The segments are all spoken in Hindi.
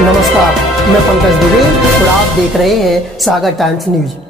नमस्कार मैं पंकज दुबे और आप देख रहे हैं सागर टाइम्स न्यूज़।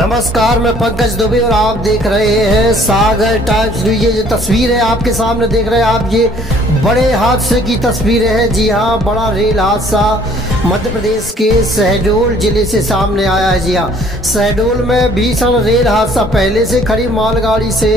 नमस्कार, मैं पंकज दुबे और आप देख रहे हैं सागर टाइम्स ये जो तस्वीर है आपके सामने देख रहे हैं आप, ये बड़े हादसे की तस्वीरें हैं। जी हाँ बड़ा रेल हादसा मध्य प्रदेश के शहडोल ज़िले से सामने आया है। जी हाँ शहडोल में भीषण रेल हादसा पहले से खड़ी मालगाड़ी से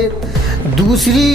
दूसरी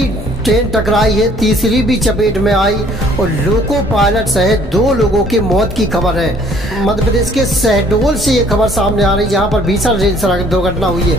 ट्रेन टकराई है, तीसरी भी चपेट में आई और लोको पायलट सहित दो लोगों की मौत की खबर है। मध्य प्रदेश के शहडोल से ये खबर सामने आ रही है, जहाँ पर भीषण रेल सड़क दुर्घटना हुई है।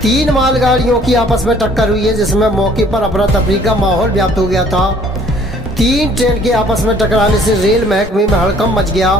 तीन मालगाड़ियों की आपस में टक्कर हुई है, जिसमें मौके पर अफरा तफरी का माहौल व्याप्त हो गया था। तीन ट्रेन के आपस में टकराने से रेल महकमे में हड़कम मच गया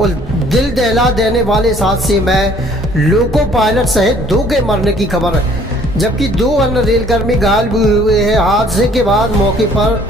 और दिल दहला देने वाले हादसे में लोको पायलट सहित दो के मरने की खबर है। जबकि दो अन्य रेलकर्मी घायल भी हुए हैं। हादसे के बाद मौके पर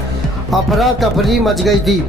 अफरा तफरी मच गई थी।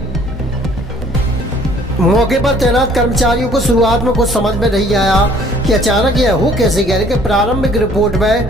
मौके पर तैनात कर्मचारियों को शुरुआत में कुछ समझ में नहीं आया कि अचानक यह हो कैसे गया, लेकिन प्रारंभिक रिपोर्ट में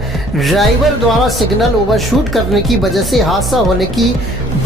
ड्राइवर द्वारा सिग्नल ओवरशूट करने की वजह से हादसा होने की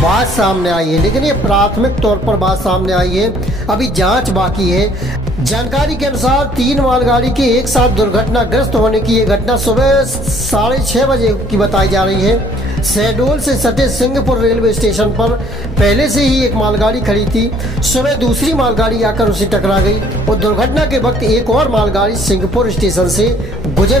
बात सामने आई है। लेकिन ये प्राथमिक तौर पर बात सामने आई है। अभी जाँच बाकी है। जानकारी के अनुसार तीन मालगाड़ी के एक साथ दुर्घटनाग्रस्त होने की ये घटना सुबह साढ़े छह बजे की बताई जा रही है। शहडोल से सटे सिंहपुर रेलवे स्टेशन पर पहले से ही एक मालगाड़ी खड़ी थी। सुबह दूसरी मालगाड़ी आकर उसे टकरा गई। और दुर्घटना के वक्त एक और मालगाड़ी सिंहपुर स्टेशन से गुजर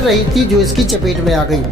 रही थी, जो इसकी चपेट में आ गई।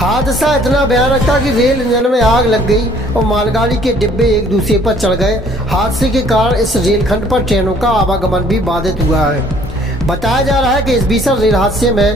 हादसा इतना भयानक था कि रेल इंजन में आग लग गई और मालगाड़ी के डिब्बे एक दूसरे पर चढ़ गए। हादसे के कारण इस रेलखंड पर ट्रेनों का आवागमन भी बाधित हुआ है। बताया जा रहा है कि इस भीषण रेल हादसे में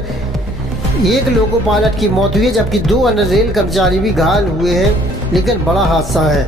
एक लोको पायलट की मौत हुई है, जबकि दो अन्य रेल कर्मचारी भी घायल हुए हैं, लेकिन बड़ा हादसा है।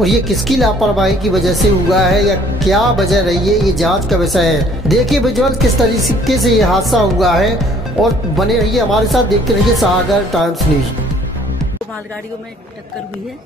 और ये किसकी लापरवाही की वजह से हुआ है या क्या वजह रही है, ये जाँच का विषय है। देखिए विजुअल किस तरीके से ये हादसा हुआ है और बने रहिए हमारे साथ देखते रहिए सागर टाइम्स न्यूज़ मालगाड़ियों में टक्कर हुई है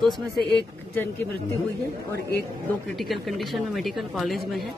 तो उसमें से एक जन की मृत्यु हुई है और एक दो क्रिटिकल कंडीशन में मेडिकल कॉलेज में है।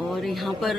और यहाँ पर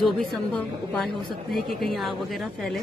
जो भी संभव उपाय हो सकते हैं कि कहीं आग वगैरह फैले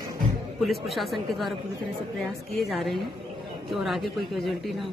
पुलिस प्रशासन के द्वारा पूरी तरह से प्रयास किए जा रहे हैं कि और आगे कोई कैजुअलिटी ना हो।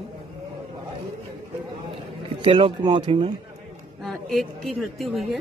कितने लोग की मौत हुई में एक की मृत्यु हुई है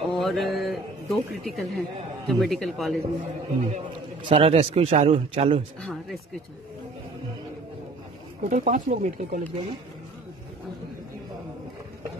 और दो क्रिटिकल हैं जो मेडिकल कॉलेज में है। सारा रेस्क्यू चालू चालू हाँ? रेस्क्यू चालू टोटल पाँच लोग मेडिकल कॉलेज गए हैं।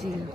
जी हाँ।